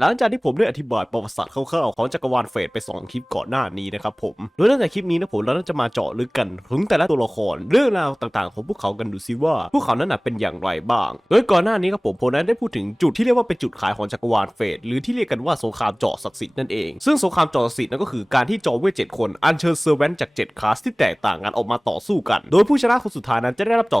หลังจากที่ผมได้อธิบายประวัติศาสตร์คร่าวๆของจักรวาลเฟดไป 2 คลิปก่อนหน้านี้นะครับผม โดยตั้งแต่คลิปนี้นะผมเราจะมาเจาะลึกกันถึงแต่ละตัวละครเรื่องราวต่างๆ ของพวกเขากันดูซิว่า พวกเขานั้นเป็นอย่างไรบ้าง โดยก่อนหน้านี้ครับผมผมนั้นได้พูดถึงจุดที่เรียกว่าเป็นจุดขายของจักรวาลเฟดหรือที่เรียกกันว่าสงครามเจาะศักดิ์สิทธิ์นั่นเอง ซึ่งสงครามเจาะศักดิ์สิทธิ์นั่นก็คือการที่จอมเวทเจ็ดคนอัญเชิญเซอร์แวนจากเจ็ดคลาสที่แตกต่างกันออกมาต่อสู้กัน โดยผู้ชนะคนสุดท้ายนั้นจะได้รับเจา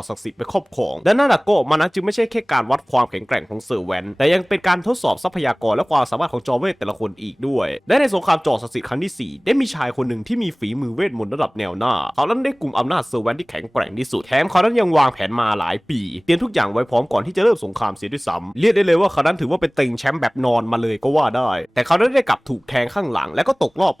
ะศักดิ์สิทธิ์ไปครอบครองและนั่นแหละก็มันนั้นจึงไม่ใช่แค่การวัดความแข็งแกร่งของเซอร์แวนแต่ยังเป็นการทดสอบทรัพยากรและความสามารถของจอมเวทแต่ละคนอีกด้วย และในสงครามจาะศักดิ์สิทธิ์ครั้งที่ 4 ได้มีชายคนหนึ่งที่มีฝีมือเวทมนต์ระดับแนวหน้า เขานั้นได้กลุ่มอำนาจเซอร์แวนที่แข็งแกร่งที่สุดแถมเขานั้นยังวางแผนมาหลายปี เตรียมทุกอย่างไว้พร้อมก่อนที่จะเริ่มสงครามเสียด้วยซ้ำเรียกได้เลยว่าเขานั้นถือว่าเป็นเต็งแชมป์แบบนอนมาเลยก็ว่าได้ แต่เขานั้นได้กลับถูกแทงข้างหลัง และก็ตกรอบไ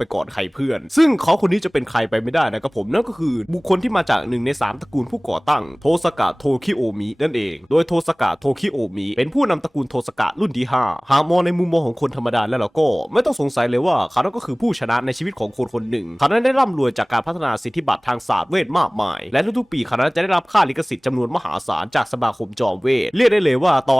ปก่อนใครเพื่อน ซึ่งเขาคนนี้จะเป็นใครไปไม่ได้นะครับผมนั่นก็คือบุคคลที่มาจากหนึ่งในสามตระกูลผู้ก่อตั้งโทสกะโทคิโอมินั่นเอง โดยโทสกะโทคิโอมิเป็นผู้นำตระกูลโทสกะรุ่นที่ห้าหากมองในมุมมองของคนธรรมดาแล้วเราก็ไม่ต้องสงสัยเลยว่าเขานั้นก็คือผู้ชนะในชีวิตของคนคนหนึ่งเขานั้นได้ร่ำรวยจากการพัฒนาสิทธิบัตรทางศาสตร์เวทมากมาย และทุกๆปีเขานั้นจะได้รับค่าลิขสิทธิ์จำนวนมหาศาลจากสมาคมจอมเวทเรียกได้เลยว่าต่อ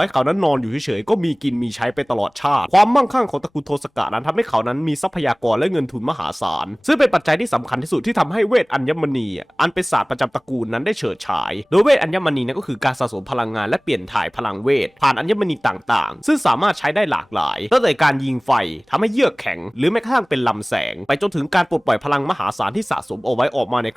ให้เขานั้นนอนอยู่เฉยๆก็มีกินมีใช้ไปตลอดชาติ ความมั่งคั่งของตระกูลโทสกะนั้นทำให้เขานั้นมีทรัพยากรและเงินทุนมหาศาล ซึ่งเป็นปัจจัยที่สำคัญที่สุดที่ทำให้เวทอัญมณี อันเป็นศาสตร์ประจำตระกูลนั้นได้เฉิดฉาย โดยเวทอัญมณีนั้นก็คือการสะสมพลังงานและเปลี่ยนถ่ายพลังเวทผ่านอัญมณีต่างๆ ซึ่งสามารถใช้ได้หลากหลายตั้งแต่การยิงไฟทำให้เยือกแข็ง หรือแม้กระทั่งเป็นลำแสง ไปจนถึงการปลดปล่อยพลังมหาศาลที่สะสมเอาไว้ออกมาใน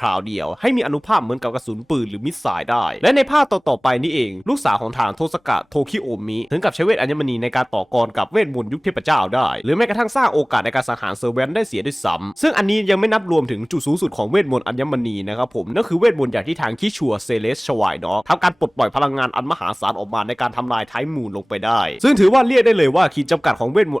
คราวเดียว ให้มีอนุภาพเหมือนกับกระสุนปืนหรือมิสไซล์ได้ และในภาคต่อๆไปนี่เอง ลูกสาวของทางโทสกะโทคิโอมิถึงกับใช้เวทอัญมณีในการต่อกรกับเวทมนต์ยุคเทพเจ้าได้ หรือแม้กระทั่งสร้างโอกาสในการสังหารเซอร์เวนได้เสียด้วยซ้ำซึ่งอันนี้ยังไม่นับรวมถึงจุดสูงสุดของเวทมนต์อัญมณีนะครับผมนั่นคือเวทมนต์อย่างที่ทางคิชัวเซเลสชวายเนาะทำการปลดปล่อยพลังงานอันมหาศาลออกมาในการทำลายไทมูนลงไปได้ ซึ่งถือว่าเรียกได้เลยว่าขีดจำกัดของเวทมน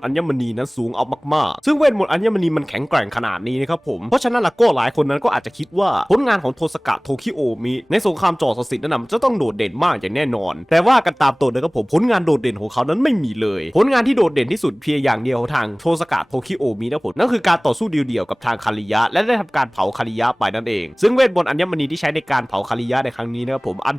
ต์อัญมณีนั้นสูงเอามากๆ ซึ่งเวทมนต์อัญมณีมันแข็งแกร่งขนาดนี้นะครับผม เพราะฉะนั้นละก็หลายคนนั้นก็อาจจะคิดว่าผลงานของโทสกะโทคิโอมิในสงครามจอศักดิ์สิทธิ์นั้นจะต้องโดดเด่นมากอย่างแน่นอน แต่ว่ากันตามตัวนะครับผมผลงานโดดเด่นของเขานั้นไม่มีเลย ผลงานที่โดดเด่นที่สุดเพียงอย่างเดียวทางโทสกะโทคิโอมินะผมนั่นคือการต่อสู้เดี่ยวๆกับทางคาริยะ และได้ทำการเผาคาริยะไปนั่นเอง ซึ่งเวทมนต์อัญมณีที่ใช้ในการเผาคาริยะในครั้งนี้นะครับผมอัน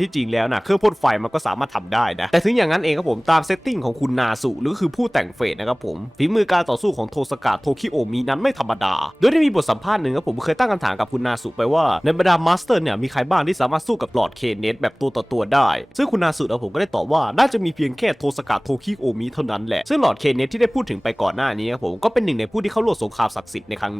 ที่จริงแล้วนะเครื่องพ่นไฟมันก็สามารถทำได้นะแต่ถึงอย่างนั้นเองครับผมตามเซตติ้งของคุณนาสุหรือคือผู้แต่งเฟสนะครับผมฝีมือการต่อสู้ของโทสกะโทคิโอมินั้นไม่ธรรมดา โดยได้มีบทสัมภาษณ์หนึ่งครับผมเคยตั้งคำถามกับคุณนาสุไปว่าในบรรดามาสเตอร์เนี่ยมีใครบ้างที่สามารถสู้กับหลอดเคนเนสแบบตัวต่อตัวได้ ซึ่งคุณนาสุนะผมก็ได้ตอบว่าน่าจะมีเพียงแค่โทสกะโทคิโอมิเท่านั้นแหละซึ่งหลอดเคนเนสที่ได้พูดถึงไปก่อนหน้านี้ครับผมก็เป็นหนึ่งในผู้ที่เข้าร่วมสงครามศักดิ์สิทธิ์ในครั้ง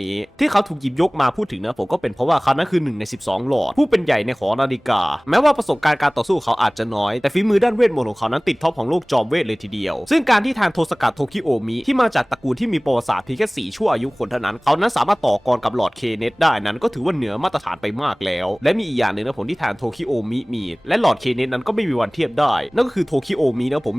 นี้ที่เขาถูกหยิบยกมาพูดถึงนะผมก็เป็นเพราะว่าเขานั้นคือหนึ่งใน 12 หลอด ผู้เป็นใหญ่ในหอนาฬิกา แม้ว่าประสบการณ์การต่อสู้เขาอาจจะน้อยแต่ฝีมือด้านเวทมนต์ของเขานั้นติดท็อปของโลกจอมเวทเลยทีเดียว ซึ่งการที่ทางโทสกะโทคิโอมิที่มาจากตระกูลที่มีประวัติศาสตร์เพียงแค่สี่ชั่วอายุคนเท่านั้น เขานั้นสามารถต่อกรกับหลอดเคเนสได้นั้น ก็ถือว่าเหนือมาตรฐานไปมากแล้ว และมีอีกอย่างหนึ่งนะผมที่ทางโทคิโอมิมี และหลอดเคเนสนั้นก็ไม่มีวันเทียบได้ นั่นก็คือโทคิโอมินะผม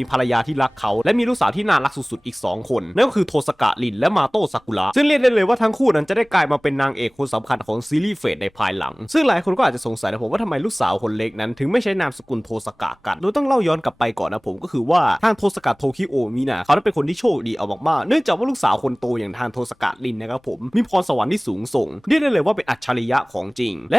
มีภรรยาที่รักเขา และมีลูกสาวที่น่ารักสุดๆอีก 2 คน นั่นก็คือโทสกะลินและมาโตะซากุระซึ่งเรียกได้เลยว่าทั้งคู่นั้นจะได้กลายมาเป็นนางเอกคนสำคัญของซีรีส์เฟสในภายหลัง ซึ่งหลายคนก็อาจจะสงสัยนะผมว่าทำไมลูกสาวคนเล็กนั้น ถึงไม่ใช้นามสกุลโทสกะกันโดยต้องเล่าย้อนกลับไปก่อนนะผมก็คือว่าทางโทสกะโทคิโอมินะเขาเป็นคนที่โชคดีเอามากๆเนื่องจากว่าลูกสาวคนโตอย่างทางโทสกะลินนะครับผมมีพรสวรรค์ที่สูงส่งเรียกได้เลยว่าเป็นอัจฉริยะของจริง และ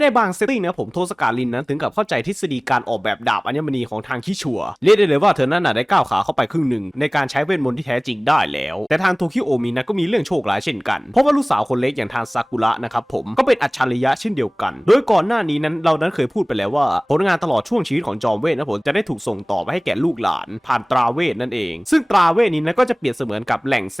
ในบางเซตติ้งนะผมโทสกะลินนั้นถึงกับเข้าใจทฤษฎีการออกแบบดาบอัญมณีของทางคิชัวเรียกได้เลยว่าเธอนั้นน่ะได้ก้าวขาเข้าไปครึ่งหนึ่งในการใช้เวทมนต์ที่แท้จริงได้แล้ว แต่ทางโทคิโอมินะก็มีเรื่องโชคร้ายเช่นกัน เพราะว่าลูกสาวคนเล็กอย่างทางซากุระนะครับผมก็เป็นอัจฉริยะเช่นเดียวกัน โดยก่อนหน้านี้นั้นเรานั้นเคยพูดไปแล้วว่า ผลงานตลอดช่วงชีวิตของจอมเวทนะผมจะได้ถูกส่งต่อไปให้แก่ลูกหลาน ผ่านตราเวทนั่นเอง ซึ่งตราเวทนี้นะก็จะเปรียบเสมือนกับแหล่งเซ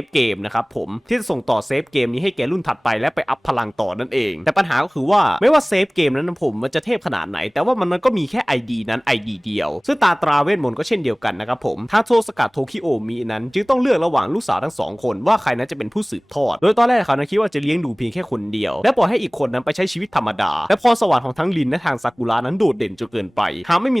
ฟเกมนะครับผมที่จะส่งต่อเซฟเกมนี้ให้แก่รุ่นถัดไปและไปอัพพลังต่อนั่นเอง แต่ปัญหาก็คือว่าไม่ว่าเซฟเกมนั้นผมมันจะเทพขนาดไหน แต่ว่ามันก็มีแค่ ID นั้น ID เดียว ซึ่งตาตราเวทมนต์ก็เช่นเดียวกันนะครับผมถ้าโทสกัดโทคิโอมินั้น จึงต้องเลือกระหว่างลูกสาวทั้งสองคนว่าใครนั้นจะเป็นผู้สืบทอด โดยตอนแรกเขานั้นคิดว่าจะเลี้ยงดูเพียงแค่คนเดียว และปล่อยให้อีกคนนั้นไปใช้ชีวิตธรรมดา และพรสวรรค์ของทั้งลินและทางซากุระนั้นโดดเด่นจนเกินไป หากไม่มี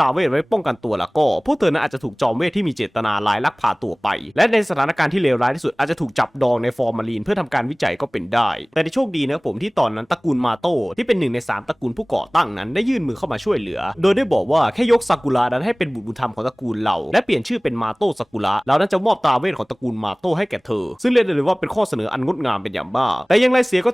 ตาเวทไว้ป้องกันตัวแล้วก็พวกเธอนั้นอาจจะถูกจอมเวทที่มีเจตนาร้ายลักพาตัวไป และในสถานการณ์ที่เลวร้ายที่สุดอาจจะถูกจับดองในฟอร์มาลีนเพื่อทำการวิจัยก็เป็นได้ แต่ในโชคดีนะครับผมที่ตอนนั้นตระกูลมาโต้ที่เป็นหนึ่งในสามตระกูลผู้ก่อตั้งนั้นได้ยื่นมือเข้ามาช่วยเหลือ โดยได้บอกว่าแค่ยกซากุระนั้นให้เป็นบุตรบุญธรรมของตระกูลเรา และเปลี่ยนชื่อเป็นมาโต้ซากุระเรานั้นจะมอบตราเวทของตระกูลมาโต้ให้แก่เธอ ซึ่งเรียกได้เลยว่าเป็นข้อเสนออันงดงามเป็นอย่างมากแต่อยังไรเสียก็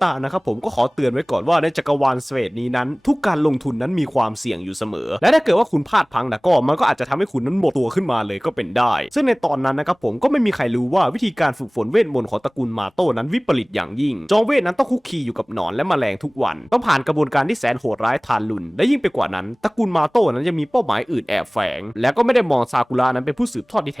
ตามนะครับผมก็ขอเตือนไว้ก่อนว่าในจักรวาลสเวทนี้นั้น ทุกการลงทุนนั้นมีความเสี่ยงอยู่เสมอ และถ้าเกิดว่าคุณพลาดพังนะก็มันก็อาจจะทำให้คุณนั้นหมดตัวขึ้นมาเลยก็เป็นได้ ซึ่งในตอนนั้นนะครับผมก็ไม่มีมีใครรู้ว่าวิธีการฝึกฝนเวทมนต์ของตระกูลมาโต้นั้นวิปริตอย่างยิ่ง จอมเวทนั้นต้องคุกคีอยู่กับหนอนและแมลงทุกวัน ต้องผ่านกระบวนการที่แสนโหดร้ายทารุณและยิ่งไปกว่านั้นตระกูลมาโต้นั้นยังมีเป้าหมายอื่นแอบแฝง และก็ไม่ได้มองซากุระนั้นเป็นผู้สืบทอดที่แ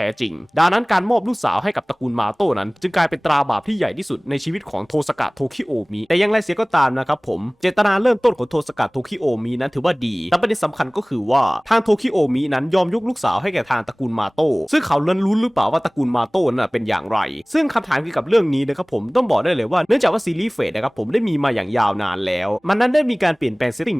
ท้จริง ดังนั้นการมอบลูกสาวให้กับตระกูลมาโต้นั้น จึงกลายเป็นตราบาปที่ใหญ่ที่สุดในชีวิตของโทสกะโทคิโอมิแต่อยังไรเสียก็ตามนะครับผมเจตนาเริ่มต้นของโทสกะโทคิโอมินั้นถือว่าดี แต่ประเด็นสำคัญก็คือว่าทางโทคิโอมินั้นยอมยกลูกสาวให้แก่ทางตระกูลมาโต้ซึ่งเขาเริ่รู้หรือเปล่าว่าตระกูลมาโต้นั้นนะเป็นอย่างไร ซึ่งคำถามเกี่ยวกับเรื่องนี้นะครับผมต้องบอกได้เลยว่าเนื่องจากว่าซีรีส์เฟสนะครับผมได้มีมาอย่างยาวนานแล้ว มันนั้นได้มีการเปลี่ยนแปลงเซตติ้ง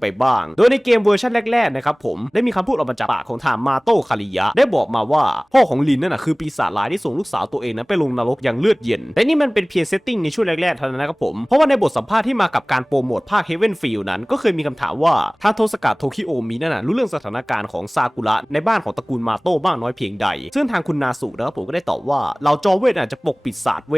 ไปบ้าง โดยในเกมเวอร์ชันแรกๆนะครับผมได้มีคำพูดออกมาจากปากของทางมาโต้คาริยะ ได้บอกมาว่าพ่อของลินนั่นนะคือปีศาจร้ายที่ส่งลูกสาวตัวเองนั้นไปลงนรกอย่างเลือดเย็นแต่นี่มันเป็นเพียงเซตติ้งในช่วงแรกๆเท่านั้นนะครับผมเพราะว่าในบทสัมภาษณ์ที่มากับการโปรโมทภาคเฮเวนฟิลนั้น ก็เคยมีคำถามว่าทางโทสกะโทคิโอมินั่นนะรู้เรื่องสถานการณ์ของซากุระในบ้านของตระกูลมาโต้มากน้อยเพียงใด ซึ่งทางคุณนาสุนะครับผมก็ได้ตอบว่าเหล่าจอมเวทอาจจะปกปิดศาสตร์เว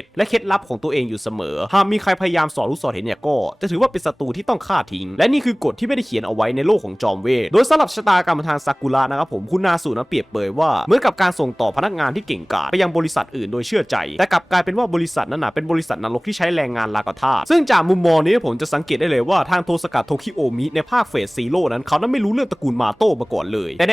ทและเคล็ดลับของตัวเองอยู่เสมอ หากมีใครพยายามสอนลูกศรเห็นเนี่ยก็จะถือว่าเป็นศัตรูที่ต้องฆ่าทิ้ง และนี่คือกฎที่ไม่ได้เขียนเอาไว้ในโลกของจอมเวท โดยสำหรับชะตากรรมทางซากุระนะครับผมคุณนาสุนะเปรียบเปรยว่าเหมือนกับการส่งต่อพนักงานที่เก่งกาจไปยังบริษัทอื่นโดยเชื่อใจ แต่กลับกลายเป็นว่าบริษัทนั้นนะเป็นบริษัทนรกที่ใช้แรงงานลากาธาซึ่งจากมุมมองนี้ผมจะสังเกตได้เลยว่าทางโทสกัดโทคิโอมิในภาคเฟสซีโร่นั้นเขานั้นไม่รู้เรื่องตระกูลมาโต้มาก่อนเลย แต่ใน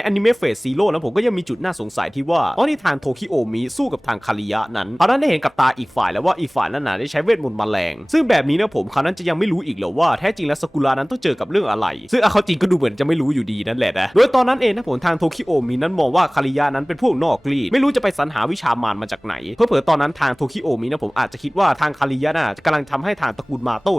อนิเมะเฟสซีโร่นั้นผมก็ยังมีจุดน่าสงสัยที่ว่าอ๋อนี่ทางโทคิโอมิสู้กับทางคาริยะนั้นเขานั้นได้เห็นกับตาอีกฝ่ายแล้วว่าอีกฝ่ายนั้นน่ะได้ใช้เวทมนต์มาแมลงซึ่งแบบนี้นะผมเขานั้นจะยังไม่รู้อีกเหรอว่าแท้จริงแล้วสกุระนั้นต้องเจอกับเรื่องอะไร ซึ่งอาเขาจริงก็ดูเหมือนจะไม่รู้อยู่ดีนั่นแหละนะโดยตอนนั้นเองนะผมทางโทคิโอมินั้นมองว่าคาริยะนั้นเป็นพวกนอกรีดไม่รู้จะไปสรรหาวิชามารมาจากไหนเพื่อเผอตอนนั้นทางโทคิโอมินะผมอาจจะคิดว่าทางคาริยะน่ะกำลังทำให้ทางตระกูลมาโต้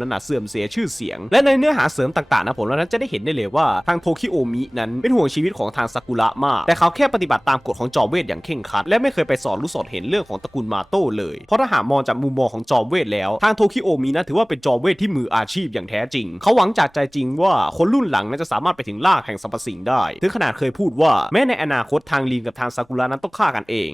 นั้นน่ะเสื่อมเสียชื่อเสียง และในเนื้อหาเสริมต่างๆนะผมนั้นจะได้เห็นได้เลยว่าทางโทคิโอมินั้นเป็นห่วงชีวิตของทางซากุระมาก แต่เขาแค่ปฏิบัติตามกฎของจอมเวทอย่างเคร่งครัดและไม่เคยไปสอนลูกศรเหนเรื่องของตระกูลมาโต้เลย เพราะถ้าหากมองจากมุมมองของจอมเวทแล้ว ทางโทคิโอมินะถือว่าเป็นจอมเวทที่มืออาชีพอย่างแท้จริง เขาหวังจากใจจริงว่าคนรุ่นหลังนั้นจะสามารถไปถึงรากแห่งสรรพสิ่งได้ ถึงขนาดเคยพูดว่าแม้ในอนาคตทางลีนกับทางซากุระนั้นต้องฆ่ากันเอง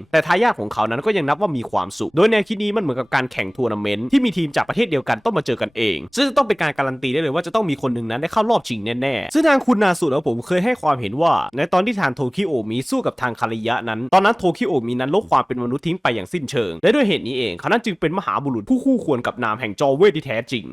แต่ทายาทของเขานั้นก็ยังนับว่ามีความสุข โดยแนวคิดนี้มันเหมือนกับการแข่งทัวร์นาเมนต์ที่มีทีมจากประเทศเดียวกันต้องมาเจอกันเอง ซึ่งจะต้องเป็นการการันตีได้เลยว่าจะต้องมีคนหนึ่งนั้นได้เข้ารอบชิงแน่ๆ ซึ่งทางคุณนาสุแล้วผมเคยให้ความเห็นว่า ในตอนที่ทางโทคิโอมิสู้กับทางคาริยะนั้น ตอนนั้นโทคิโอมินั้นลบความเป็นมนุษย์ทิ้งไปอย่างสิ้นเชิง และด้วยเหตุนี้เองเขานั้นจึงเป็นมหาบุรุษผู้คู่ควรกับนามแห่งจอเวทที่แท้จริง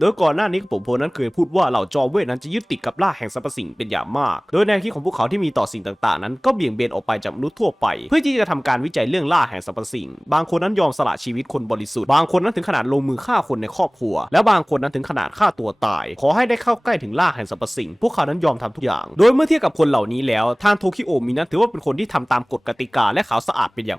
โดยก่อนหน้านี้ผมโพนั้นเคยพูดว่าเหล่าจอมเวทนั้นจะยึดติดกับล่าแห่งสรรพสิ่งเป็นอย่างมาก โดยแนวคิดของพวกเขาที่มีต่อสิ่งต่างๆ นั้นก็เบี่ยงเบนออกไปจากมนุษย์ทั่วไป เพื่อที่จะทำการวิจัยเรื่องล่าแห่งสรรพสิ่ง บางคนนั้นยอมสละชีวิตคนบริสุทธิ์ บางคนนั้นถึงขนาดลงมือฆ่าคนในครอบครัว และบางคนนั้นถึงขนาดฆ่าตัวตาย ขอให้ได้เข้าใกล้ถึงล่าแห่งสรรพสิ่ง พวกเขานั้นยอมทำทุกอย่าง โดยเมื่อเทียบกับคนเหล่านี้แล้ว ทางโทคิโอมินั้นถือว่าเป็นคนที่ทำตามกฎกติกาและขาวสะอาดเป็นอย่า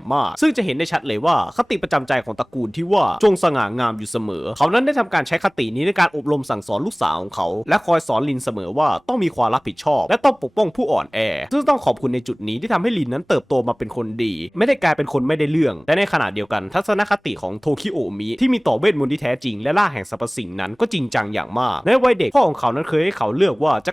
งมาก ซึ่งจะเห็นได้ชัดเลยว่าคติประจำใจของตระกูลที่ว่าจงสง่างามอยู่เสมอ เขานั้นได้ทำการใช้คตินี้ในการอบรมสั่งสอนลูกสาวของเขา และคอยสอนลินเสมอว่าต้องมีความรับผิดชอบ และต้องปกป้องผู้อ่อนแอ ซึ่งต้องขอบคุณในจุดนี้ที่ทำให้ลินนั้นเติบโตมาเป็นคนดี ไม่ได้กลายเป็นคนไม่ได้เรื่อง และในขณะเดียวกันทัศนคติของโทคิโอมิที่มีต่อเวทมนต์ที่แท้จริงและล่าแห่งสรรพสิ่งนั้นก็จริงจังอย่างมากในวัยเด็กพ่อของเขานั้นเคยให้เขาเลือกว่าจะ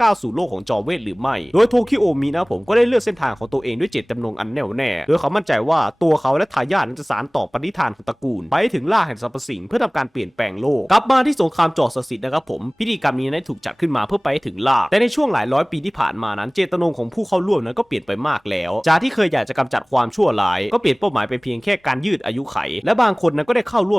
ก้าวสู่โลกของจอมเวทหรือไม่ โดยโทคิโอมินะผมก็ได้เลือกเส้นทางของตัวเองด้วยเจตจำนงอันแน่วแน่โดยเขามั่นใจว่าตัวเขาและทายาทนั้นจะสานต่อปณิธานของตระกูล ไปถึงล่าแห่งสรรพสิ่งเพื่อทำการเปลี่ยนแปลงโลก กลับมาที่สงครามจอศักดิ์สิทธิ์นะครับผมพิธีกรรมนี้ได้ถูกจัดขึ้นมาเพื่อไปถึงล่าแต่ในช่วงหลายร้อยปีที่ผ่านมานั้นเจตนงของผู้เข้าร่วมนั้นก็เปลี่ยนไปมากแล้วจากที่เคยอยากจะกำจัดความชั่วร้าย ก็เปลี่ยนเป้าหมายไปเพียงแค่การยืดอายุไข และบางคนนั้นก็ได้เข้าร่ว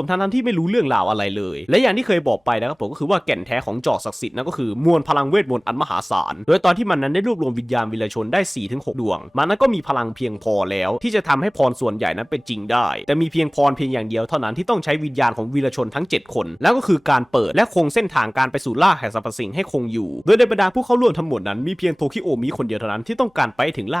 มทั้งที่ไม่รู้เรื่องราวอะไรเลย และอย่างที่เคยบอกไปนะครับผมก็คือว่าแก่นแท้ของจอศักดิ์สิทธิ์นั่นก็คือมวลพลังเวทมนต์อันมหาศาลโดยตอนที่มันนั้นได้รวบรวมวิญญาณวิรชนได้4-6ดวง มันนั้นก็มีพลังเพียงพอแล้ว ที่จะทำให้พรส่วนใหญ่นั้นเป็นจริงได้ แต่มีเพียงพรเพียงอย่างเดียวเท่านั้นที่ต้องใช้วิญญาณของวีรชนทั้ง 7 คน แล้วก็คือการเปิดและคงเส้นทางการไปสู่ล่าแห่งสรรพสิ่งให้คงอยู่ โดยในบรรดาผู้เข้าร่วมทั้งหมดนั้นมีเพียงโทคิโอมิคนเดียวเท่านั้นที่ต้องการไปถึงล่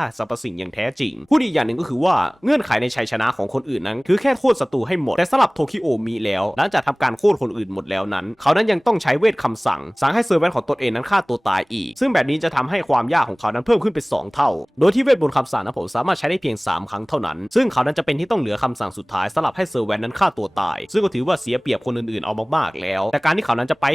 าสรรพสิ่งอย่างแท้จริง พูดอีกอย่างหนึ่งก็คือว่าเงื่อนไขในชัยชนะของคนอื่นนั้น คือแค่โค่นศัตรูให้หมด แต่สำหรับโทคิโอมิแล้วหลังจากทำการโค่นคนอื่นหมดแล้วนั้น เขานั้นยังต้องใช้เวทคำสั่ง สั่งให้เซอร์แวนของตนเองนั้นฆ่าตัวตายอีก ซึ่งแบบนี้จะทำให้ความยากของเขานั้นเพิ่มขึ้นเป็นสองเท่า โดยที่เวทบนต์คำสั่งนะผมสามารถใช้ได้เพียง 3 ครั้งเท่านั้น ซึ่งเขานั้นจะเป็นที่ต้องเหลือคำสั่งสุดท้ายสำหรับให้เซอร์แวนนั้นฆ่าตัวตาย ซึ่งก็ถือว่าเสียเปรียบคนอื่นๆเอามากๆแล้ว แต่การที่เขานั้นนั้นจะไป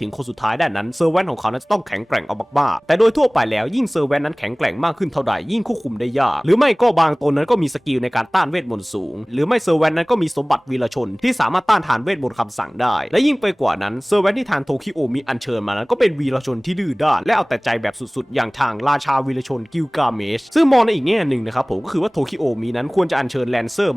ถึงคนสุดท้ายได้นั้นเซอร์แวนของเขานั้นจะต้องแข็งแกร่งเอามากๆแต่โดยทั่วไปแล้วยิ่งเซอร์แวนนั้นแข็งแกร่งมากขึ้นเท่าใดยิ่งควบคุมได้ยาก หรือไม่ก็บางตนนั้นก็มีสกิลในการต้านเวทมนต์สูง หรือไม่เซอร์แวนนั้นก็มีสมบัติวีรชนที่สามารถต้านทานเวทมนต์คำสั่งได้ และยิ่งไปกว่านั้นเซอร์แวนที่ทานโทคิโอมิอัญเชิญมานั้นก็เป็นวีรชนที่ดื้อด้านและเอาแต่ใจแบบสุดๆ อย่างทางราชาวีรชนกิลกาเมชซึ่งมองในอีกแง่หนึ่งนะครับผมก็คือว่าโทคิโอมินั้นควรจะอัญเชิญแลนเซอร์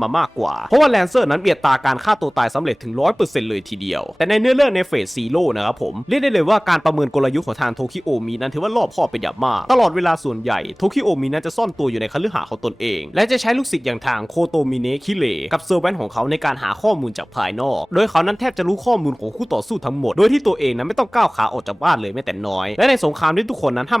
มามากกว่าเพราะว่าแลนเซอร์นั้นมีอัตราการฆ่าตัวตายสำเร็จถึง100%เลยทีเดียวแต่ในเนื้อเรื่องในเฟสซีโร่นะครับผมเรียกได้เลยว่าการประเมินกลยุทธ์ของทางโทคิโอมินั้นถือว่ารอบคอบเป็นอย่างมาก ตลอดเวลาส่วนใหญ่โทคิโอมินั้นจะซ่อนตัวอยู่ในคฤหาสน์ของตนเอง และจะใช้ลูกศิษย์อย่างทางโคโตมิเนะคิเลกับเซอร์แวนของเขาในการหาข้อมูลจากภายนอก โดยเขานั้นแทบจะรู้ข้อมูลของคู่ต่อสู้ทั้งหมด โดยที่ตัวเองนั้นไม่ต้องก้าวขาออกจากบ้านเลยแม้แต่น้อย และในสงครามที่ทุกคนนั้นห้า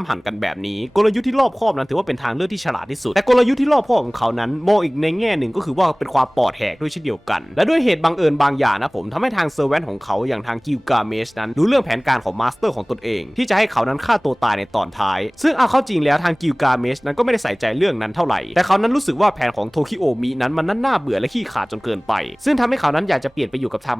มหันกันแบบนี้ กลยุทธ์ที่รอบคอบนั้นถือว่าเป็นทางเลือกที่ฉลาดที่สุด แต่กลยุทธ์ที่รอบคอบของเขานั้นมองอีกในแง่หนึ่งก็คือว่าเป็นความปลอดแหกด้วยเช่นเดียวกัน และด้วยเหตุบังเอิญบางอย่างนะผมทำให้ทางเซอร์แวนของเขาอย่างทางกิลกาเมชนั้นรู้เรื่องแผนการของมาสเตอร์ของตนเอง ที่จะให้เขานั้นฆ่าตัวตายในตอนท้าย ซึ่งเอาเข้าจริงแล้วทางกิลกาเมชนั้นก็ไม่ได้ใส่ใจเรื่องนั้นเท่าไหร่ แต่เขานั้นรู้สึกว่าแผนของโทคิโอมินั้นมันนั้นน่าเบื่อและขี้ขาดจนเกินไป ซึ่งทำให้เขานั้นอยากจะเปลี่ยนไปอยู่กับทาง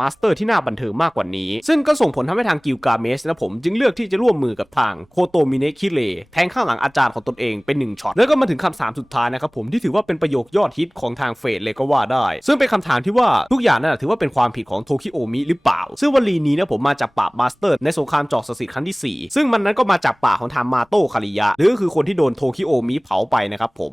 มาสเตอร์ที่น่าบันเทิงมากกว่านี้ ซึ่งก็ส่งผลทำให้ทางกิลกาเมชนะผมจึงเลือกที่จะร่วมมือกับทางโคโตมิเนะคิเลแทงข้างหลังอาจารย์ของตนเองเป็นหนึ่งช็อตแล้วก็มาถึงคำถามสุดท้ายนะครับผมที่ถือว่าเป็นประโยคยอดฮิตของทางเฟดเลยก็ว่าได้ ซึ่งเป็นคำถามที่ว่าทุกอย่างนั้นถือว่าเป็นความผิดของโทคิโอมิหรือเปล่า ซึ่งวลีนี้นะผมมาจากปากมาสเตอร์ในสงครามจอกศักดิ์สิทธิ์ครั้งที่สี่ซึ่งมันนั้นก็มาจากป่าของทางมาโตคาริยะ หรือก็คือคนที่โดนโทคิโอมิเผาไปนะครับผม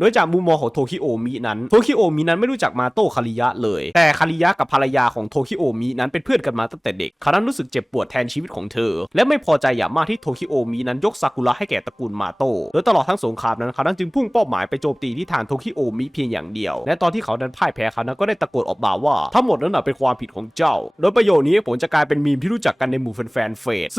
โดยจากมุมมองของโทคิโอมินั้นโทคิโอมินั้นไม่รู้จักมาโตคาริยะเลย แต่คาริยะกับภรรยาของโทคิโอมินั้นเป็นเพื่อนกันมาตั้งแต่เด็กเขานั้นรู้สึกเจ็บปวดแทนชีวิตของเธอ และไม่พอใจอย่างมากที่โทคิโอมินั้นยกซากุระให้แก่ตระกูลมาโตโดยตลอดทั้งสงครามนั้นเขานั้นจึงพุ่งเป้าหมายไปโจมตีที่ทางโทคิโอมิเพียงอย่างเดียว และตอนที่เขานั้นพ่ายแพ้เขานั้นก็ได้ตะโกนออกมาว่าทั้งหมดนั้นเป็นความผิดของเจ้า โดยประโยคนี้ผมจะกลายเป็นมีมที่รู้จักกันในหมู่แฟนๆเฟส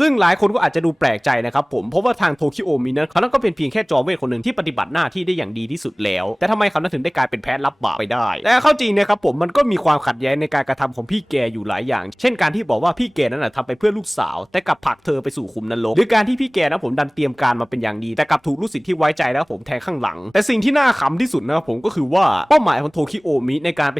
ซึ่งหลายคนก็อาจจะดูแปลกใจนะครับผมเพราะว่าทางโทคิโอมินั้นเขานั้นก็เป็นเพียงแค่จอมเวทคนหนึ่งที่ปฏิบัติหน้าที่ได้อย่างดีที่สุดแล้ว แต่ทำไมเขานั้นถึงได้กลายเป็นแพ้รับบาปไปได้แต่เข้าจริงนะครับผมมันก็มีความขัดแย้งในการกระทำของพี่แกอยู่หลายอย่าง เช่นการที่บอกว่าพี่แกนั้นนะทำไปเพื่อลูกสาว แต่กลับผลักเธอไปสู่ขุมนรกหรือการที่พี่แกนะผมดันเตรียมการมาเป็นอย่างดี แต่กลับถูกลูกศิษย์ที่ไว้ใจแล้วผมแทงข้างหลัง แต่สิ่งที่น่าขำที่สุดนะครับผมก็คือว่าเป้าหมายของโทคิโอมิในการไป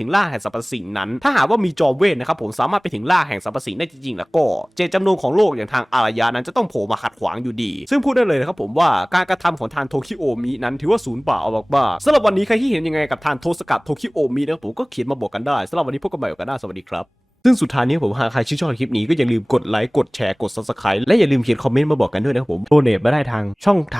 ถึงล่าแห่งสรรพสิ่งนั้น ถ้าหากว่ามีจอมเวทนะครับผมสามารถไปถึงล่าแห่งสรรพสิ่งได้จริงๆแล้วก็เจจำนงของโลกอย่างทางอารยะนั้นจะต้องโผล่มาขัดขวางอยู่ดี ซึ่งพูดได้เลยนะครับผมว่าการกระทำของทางโทคิโอมินั้นถือว่าศูนย์เปล่าเอาบ้าสำหรับวันนี้ใครที่เห็นยังไงกับทางโทสกัดโทคิโอมินะครับผมก็เขียนมาบอกกันได้สำหรับวันนี้พบกันใหม่กันได้สวัสดีครับซึ่งสุดท้ายนี้ผมหากใครชื่นชอบคลิปนี้ก็อย่าลืมกดไลค์กดแชร์กด subscribe และอย่าลืมเขียนคอมเมนต์มาบอกกันด้วยนะครับผมโดเนทมาได้ทางช่องท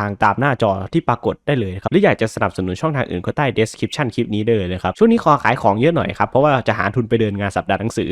างตามหน้าจอที่ปรากฏได้เลยครับหรืออยากจะสนับสนุนช่องทางอื่นก็ใต้ description คลิปนี้ได้เลยนะครับช่วงนี้ขอขายของเยอะหน่อยครับเพราะว่าจะหาทุนไปเดินงานสัปดาห์หนังสือ